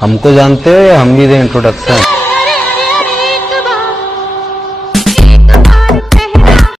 हमको जानते हो या हम भी दें इंट्रोडक्शन